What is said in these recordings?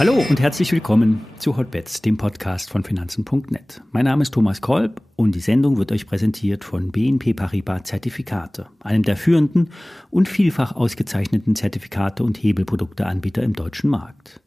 Hallo und herzlich willkommen zu Hotbets, dem Podcast von Finanzen.net. Mein Name ist Thomas Kolb und die Sendung wird euch präsentiert von BNP Paribas Zertifikate, einem der führenden und vielfach ausgezeichneten Zertifikate und Hebelprodukteanbieter im deutschen Markt.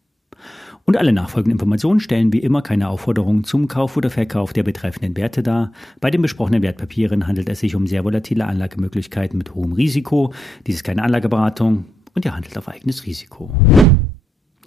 Und alle nachfolgenden Informationen stellen wie immer keine Aufforderung zum Kauf oder Verkauf der betreffenden Werte dar. Bei den besprochenen Wertpapieren handelt es sich um sehr volatile Anlagemöglichkeiten mit hohem Risiko. Dies ist keine Anlageberatung und ihr handelt auf eigenes Risiko.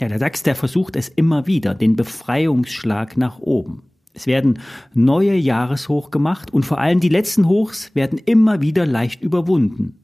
Ja, der DAX, der versucht es immer wieder, den Befreiungsschlag nach oben. Es werden neue Jahreshoch gemacht und vor allem die letzten Hochs werden immer wieder leicht überwunden.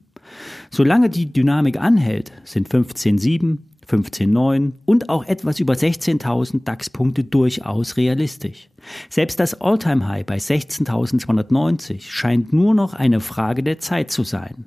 Solange die Dynamik anhält, sind 15,7, 15,9 und auch etwas über 16.000 DAX-Punkte durchaus realistisch. Selbst das All-Time-High bei 16.290 scheint nur noch eine Frage der Zeit zu sein.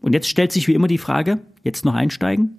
Und jetzt stellt sich wie immer die Frage, jetzt noch einsteigen?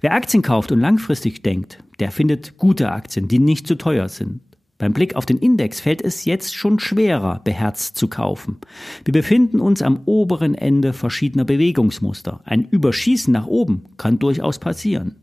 Wer Aktien kauft und langfristig denkt, der findet gute Aktien, die nicht zu teuer sind. Beim Blick auf den Index fällt es jetzt schon schwerer, beherzt zu kaufen. Wir befinden uns am oberen Ende verschiedener Bewegungsmuster. Ein Überschießen nach oben kann durchaus passieren.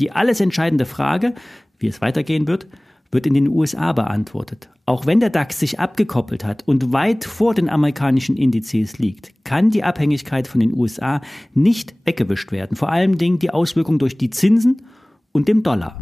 Die alles entscheidende Frage, wie es weitergehen wird, wird in den USA beantwortet. Auch wenn der DAX sich abgekoppelt hat und weit vor den amerikanischen Indizes liegt, kann die Abhängigkeit von den USA nicht weggewischt werden. Vor allen Dingen die Auswirkung durch die Zinsen und dem Dollar.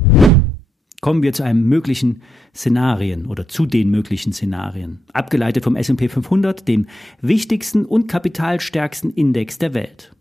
Kommen wir zu einem möglichen Szenarien oder zu den möglichen Szenarien. Abgeleitet vom S&P 500, dem wichtigsten und kapitalstärksten Index der Welt.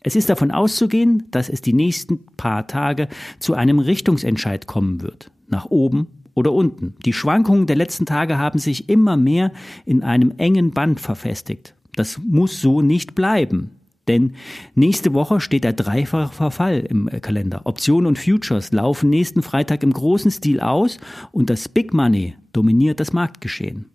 Es ist davon auszugehen, dass es die nächsten paar Tage zu einem Richtungsentscheid kommen wird. Nach oben oder unten. Die Schwankungen der letzten Tage haben sich immer mehr in einem engen Band verfestigt. Das muss so nicht bleiben. Denn nächste Woche steht der dreifache Verfall im äh, Kalender. Optionen und Futures laufen nächsten Freitag im großen Stil aus und das Big Money dominiert das Marktgeschehen.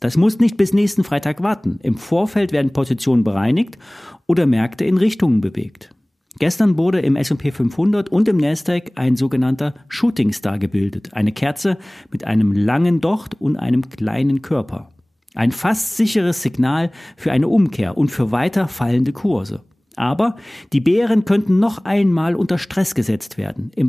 Das muss nicht bis nächsten Freitag warten. Im Vorfeld werden Positionen bereinigt oder Märkte in Richtungen bewegt. Gestern wurde im S&P 500 und im Nasdaq ein sogenannter Shooting Star gebildet, eine Kerze mit einem langen Docht und einem kleinen Körper. Ein fast sicheres Signal für eine Umkehr und für weiter fallende Kurse. Aber die Bären könnten noch einmal unter Stress gesetzt werden. Im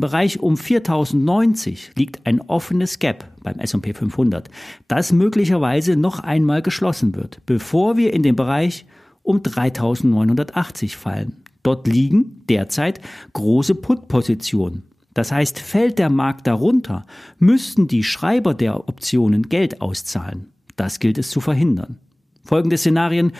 Bereich um 4090 liegt ein offenes Gap beim S&P 500, das möglicherweise noch einmal geschlossen wird, bevor wir in den Bereich um 3980 fallen. Dort liegen derzeit große Put-Positionen. Das heißt, fällt der Markt darunter, müssten die Schreiber der Optionen Geld auszahlen. Das gilt es zu verhindern. Folgende Szenarien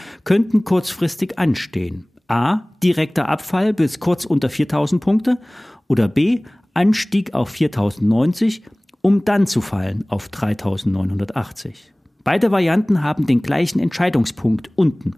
könnten kurzfristig anstehen. A. Direkter Abfall bis kurz unter 4000 Punkte oder B. Anstieg auf 4090, um dann zu fallen auf 3980. Beide Varianten haben den gleichen Entscheidungspunkt unten.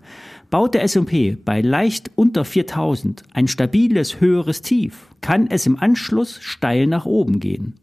Baut der S&P bei leicht unter 4000 ein stabiles höheres Tief, kann es im Anschluss steil nach oben gehen.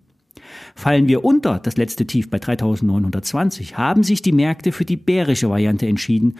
Fallen wir unter das letzte Tief bei 3920, haben sich die Märkte für die bärische Variante entschieden,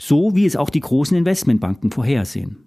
so wie es auch die großen Investmentbanken vorhersehen.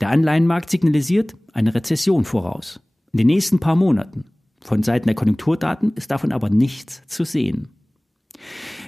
Der Anleihenmarkt signalisiert eine Rezession voraus. In den nächsten paar Monaten. Von Seiten der Konjunkturdaten ist davon aber nichts zu sehen.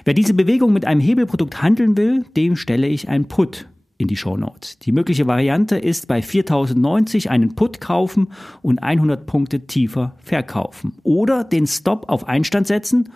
Wer diese Bewegung mit einem Hebelprodukt handeln will, dem stelle ich ein Put in die Show Notes. Die mögliche Variante ist bei 4090 einen Put kaufen und 100 Punkte tiefer verkaufen oder den Stop auf Einstand setzen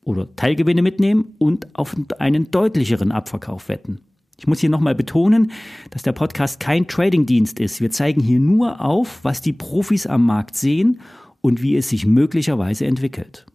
oder Teilgewinne mitnehmen und auf einen deutlicheren Abverkauf wetten. Ich muss hier nochmal betonen, dass der Podcast kein Trading-Dienst ist. Wir zeigen hier nur auf, was die Profis am Markt sehen und wie es sich möglicherweise entwickelt.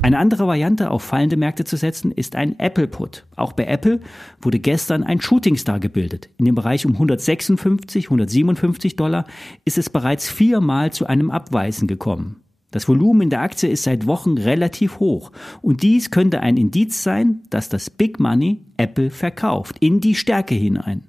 Eine andere Variante, auf fallende Märkte zu setzen, ist ein Apple Put. Auch bei Apple wurde gestern ein Shooting Star gebildet. In dem Bereich um 156, 157 Dollar ist es bereits viermal zu einem Abweisen gekommen. Das Volumen in der Aktie ist seit Wochen relativ hoch und dies könnte ein Indiz sein, dass das Big Money Apple verkauft in die Stärke hinein.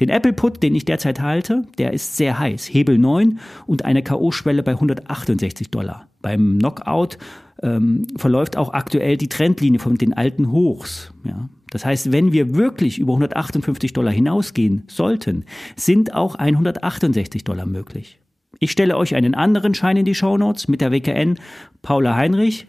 Den Apple Put, den ich derzeit halte, der ist sehr heiß. Hebel 9 und eine K.O.-Schwelle bei 168 Dollar. Beim Knockout ähm, verläuft auch aktuell die Trendlinie von den alten Hochs. Ja. Das heißt, wenn wir wirklich über 158 Dollar hinausgehen sollten, sind auch 168 Dollar möglich. Ich stelle euch einen anderen Schein in die Shownotes mit der WKN Paula Heinrich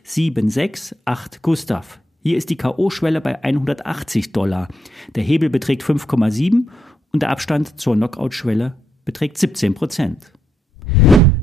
768 Gustav. Hier ist die K.O.-Schwelle bei 180 Dollar. Der Hebel beträgt 5,7 und der Abstand zur Knockout-Schwelle beträgt 17 Prozent.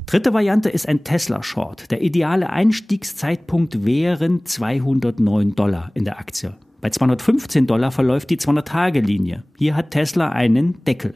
Dritte Variante ist ein Tesla-Short. Der ideale Einstiegszeitpunkt wären 209 Dollar in der Aktie. Bei 215 Dollar verläuft die 200-Tage-Linie. Hier hat Tesla einen Deckel.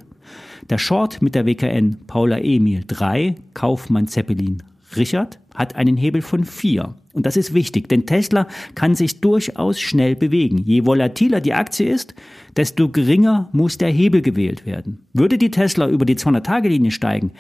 Der Short mit der WKN Paula Emil 3, Kaufmann Zeppelin Richard hat einen Hebel von 4. Und das ist wichtig, denn Tesla kann sich durchaus schnell bewegen. Je volatiler die Aktie ist, desto geringer muss der Hebel gewählt werden. Würde die Tesla über die 200-Tage-Linie steigen,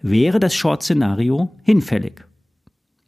wäre das Short-Szenario hinfällig.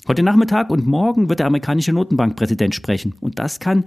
Heute Nachmittag und morgen wird der amerikanische Notenbankpräsident sprechen und das kann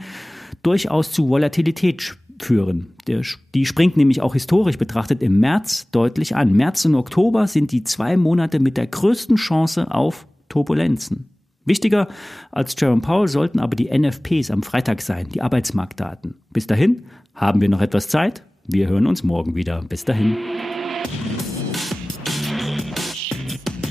durchaus zu Volatilität führen. Der, die springt nämlich auch historisch betrachtet im März deutlich an. März und Oktober sind die zwei Monate mit der größten Chance auf Turbulenzen. Wichtiger als Jerome Powell sollten aber die NFPs am Freitag sein, die Arbeitsmarktdaten. Bis dahin haben wir noch etwas Zeit. Wir hören uns morgen wieder. Bis dahin.